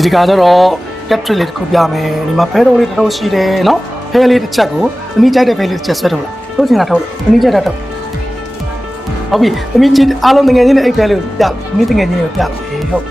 ဒီတကာကျတော့ cap trick လေးတစ်ခုပြမယ်ဒီမှာဖဲတော်လေးတစ်ထုပ်ရှိတယ်နော်ဖဲလေးတစ်ချက်ကိုသမီးကြိုက်တဲ့ဖဲလေးတစ်ချက်ဆွဲထုတ်လိုက်ထုတ်ချင်တာထုတ်လိုက်သမီးကြိုက်တာထုတ်ဟုတ်ပြီသမီးကြည့်အားလုံးတငယ်ချင်းနဲ့အိတ်ဖဲလေးကိုပြသမီးတငယ်ချင်းကိုပြတယ်ဟုတ်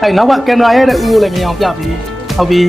အဲ့နောက်ကကင်မရာရဲ့တဲ့ဦးကိုလည်းမြင်အောင်ပြပြီဟုတ်ပြီ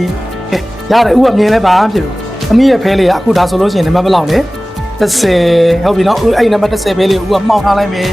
ကဲရတယ်ဦးကမြင်လဲပါမဖြစ်ဘူးသမီးရဲ့ဖဲလေးကအခုဒါဆိုလို့ရှိရင်နံပါတ်ဘယ်လောက်လဲ30ဟုတ်ပြီနော်ဦးအဲ့နံပါတ်30ဖဲလေးကိုဦးကမှောက်ထားလိုက်မယ်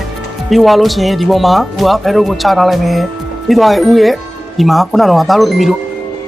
ပြီးသွားလို့ရှိရင်ဒီပေါ်မှာဦးကဖဲတို့ကိုချထားလိုက်မယ်ပြီးသွားရင်ဦးရဲ့ ဒီမှာခုနကတော့သားတို့သမီးတို့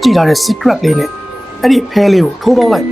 ကြည်ထားတဲ့ secret လေးနဲ့အဲ့ဒီဖဲလေးကိုထိုးပေါက်လိုက်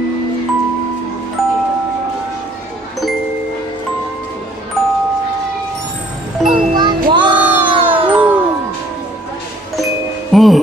อืม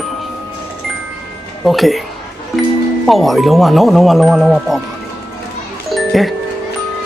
โอเคပေါက်ပါပြီလုံးဝနော်လုံးဝလုံးဝလုံးဝပေါက်ပါပြီโอเค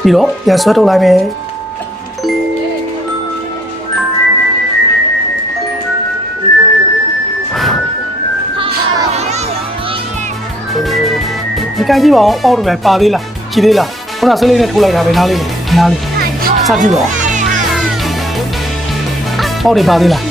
ပြီးတော့ပြန်ဆွဲထုတ်လိုက်မယ် ဒီကကြည့်ပါဦးပေါက်တယ်ပဲပါသေးလားရှိသေးလားခုနဆွဲလေးနဲ့ထိုးလိုက်တာပဲနားလေးပဲနားလေးစကြည့်ပါဦးပေါက်တယ်ပါသေးလား